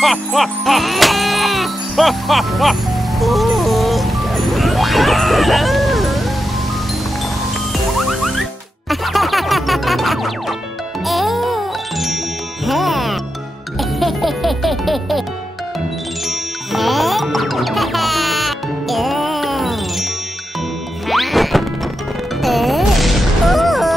Ha ha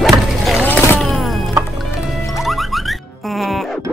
What?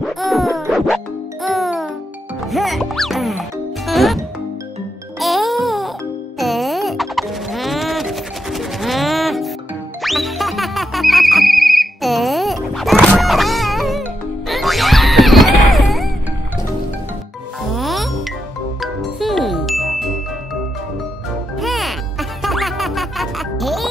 嗯嗯。嗯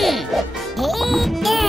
えー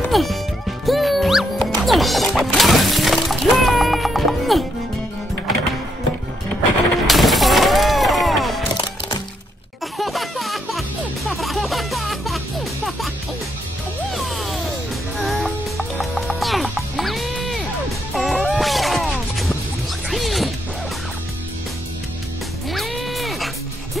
Hmm.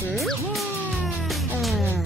Hmm. Hmm.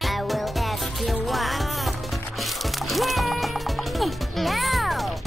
I will ask you once. No!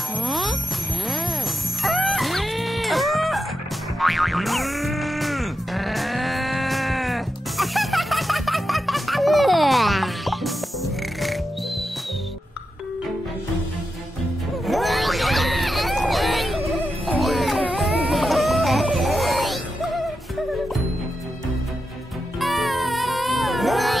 Whoa!